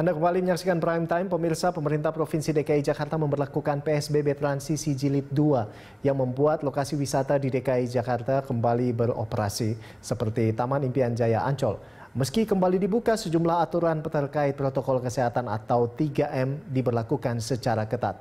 Anda kembali menyaksikan Prime Time, pemirsa pemerintah Provinsi DKI Jakarta memperlakukan PSBB transisi jilid 2 yang membuat lokasi wisata di DKI Jakarta kembali beroperasi seperti Taman Impian Jaya Ancol. Meski kembali dibuka, sejumlah aturan terkait protokol kesehatan atau 3M diberlakukan secara ketat.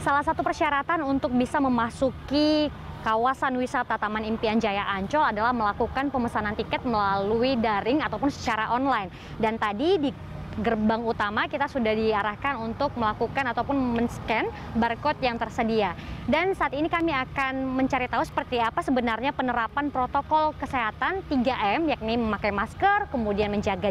Salah satu persyaratan untuk bisa memasuki kawasan wisata Taman Impian Jaya Ancol adalah melakukan pemesanan tiket melalui daring ataupun secara online. Dan tadi di gerbang utama kita sudah diarahkan untuk melakukan ataupun men-scan barcode yang tersedia. Dan saat ini kami akan mencari tahu seperti apa sebenarnya penerapan protokol kesehatan 3M yakni memakai masker, kemudian menjaga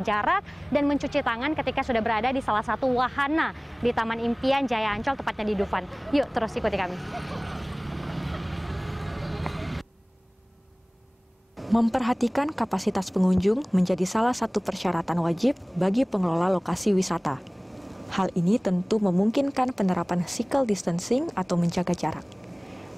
jarak dan mencuci tangan ketika sudah berada di salah satu wahana di Taman Impian Jaya Ancol tepatnya di Dufan. Yuk terus ikuti kami. Memperhatikan kapasitas pengunjung menjadi salah satu persyaratan wajib bagi pengelola lokasi wisata. Hal ini tentu memungkinkan penerapan physical distancing atau menjaga jarak.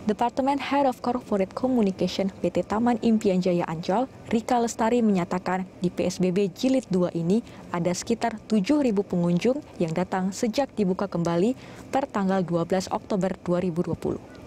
Departemen Head of Corporate Communication PT Taman Impian Jaya Ancol, Rika Lestari menyatakan di PSBB Jilid 2 ini ada sekitar 7.000 pengunjung yang datang sejak dibuka kembali per tanggal 12 Oktober 2020.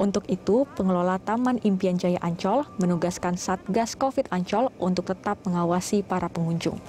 Untuk itu, pengelola Taman Impian Jaya Ancol menugaskan Satgas COVID Ancol untuk tetap mengawasi para pengunjung.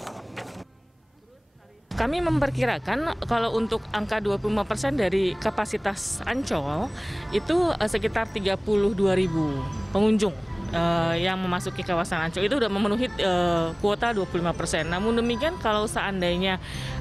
Kami memperkirakan kalau untuk angka 25% dari kapasitas Ancol itu eh, sekitar 32 ribu pengunjung uh, yang memasuki kawasan Ancol itu sudah memenuhi uh, kuota 25%. Namun demikian kalau seandainya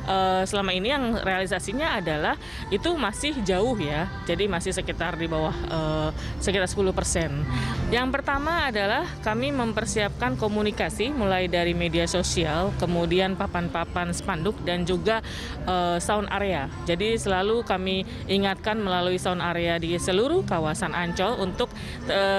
uh, selama ini yang realisasinya adalah itu masih jauh ya. Jadi masih sekitar di bawah uh, sekitar 10%. Yang pertama adalah kami mempersiapkan komunikasi mulai dari media sosial, kemudian papan-papan spanduk dan juga uh, sound area. Jadi selalu kami ingatkan melalui sound area di seluruh kawasan Ancol untuk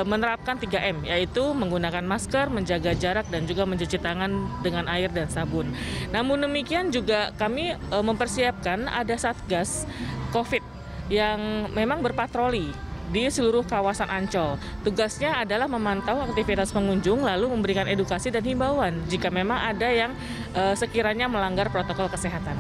menerapkan 3M yaitu yaitu menggunakan masker, menjaga jarak dan juga mencuci tangan dengan air dan sabun. Namun demikian juga kami e, mempersiapkan ada satgas COVID yang memang berpatroli di seluruh kawasan Ancol. Tugasnya adalah memantau aktivitas pengunjung lalu memberikan edukasi dan himbauan jika memang ada yang e, sekiranya melanggar protokol kesehatan.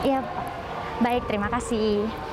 Iya, baik terima kasih.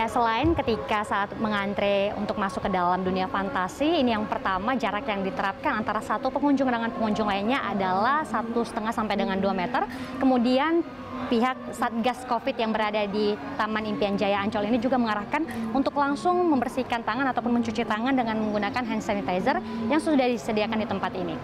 Ya, selain ketika saat mengantre untuk masuk ke dalam dunia fantasi, ini yang pertama jarak yang diterapkan antara satu pengunjung dengan pengunjung lainnya adalah satu setengah sampai dengan 2 meter. Kemudian pihak Satgas COVID yang berada di Taman Impian Jaya Ancol ini juga mengarahkan untuk langsung membersihkan tangan ataupun mencuci tangan dengan menggunakan hand sanitizer yang sudah disediakan di tempat ini.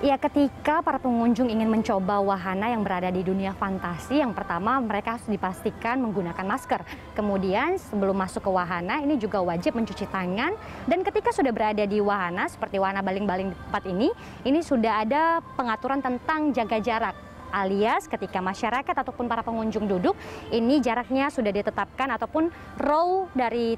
Ya, ketika para pengunjung ingin mencoba wahana yang berada di dunia fantasi, yang pertama mereka harus dipastikan menggunakan masker. Kemudian sebelum masuk ke wahana, ini juga wajib mencuci tangan. Dan ketika sudah berada di wahana, seperti wahana baling-baling tempat ini, ini sudah ada pengaturan tentang jaga jarak alias ketika masyarakat ataupun para pengunjung duduk ini jaraknya sudah ditetapkan ataupun row dari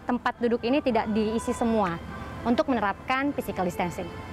tempat duduk ini tidak diisi semua untuk menerapkan physical distancing.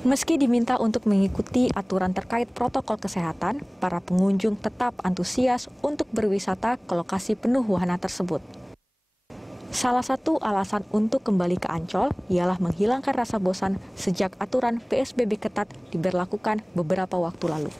Meski diminta untuk mengikuti aturan terkait protokol kesehatan, para pengunjung tetap antusias untuk berwisata ke lokasi penuh wahana tersebut. Salah satu alasan untuk kembali ke Ancol ialah menghilangkan rasa bosan sejak aturan PSBB ketat diberlakukan beberapa waktu lalu.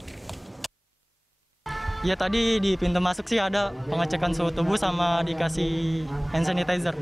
Ya tadi di pintu masuk sih ada pengecekan suhu tubuh sama dikasih hand sanitizer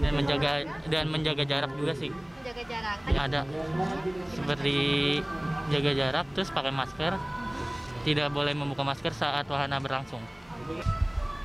dan menjaga dan menjaga jarak juga sih. Jaga jarak? Ya, ada. Seperti jaga jarak terus pakai masker. Tidak boleh membuka masker saat wahana berlangsung.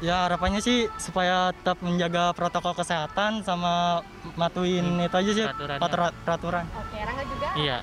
Ya harapannya sih supaya tetap menjaga protokol kesehatan sama matuin hmm. itu aja sih. Peraturan. Oke Rangga juga? Iya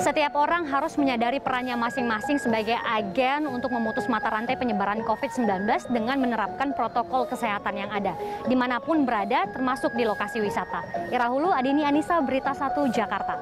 setiap orang harus menyadari perannya masing-masing sebagai agen untuk memutus mata rantai penyebaran COVID-19 dengan menerapkan protokol kesehatan yang ada, di mana pun berada, termasuk di lokasi wisata. Irahulu Adini Anissa, Berita 1, Jakarta.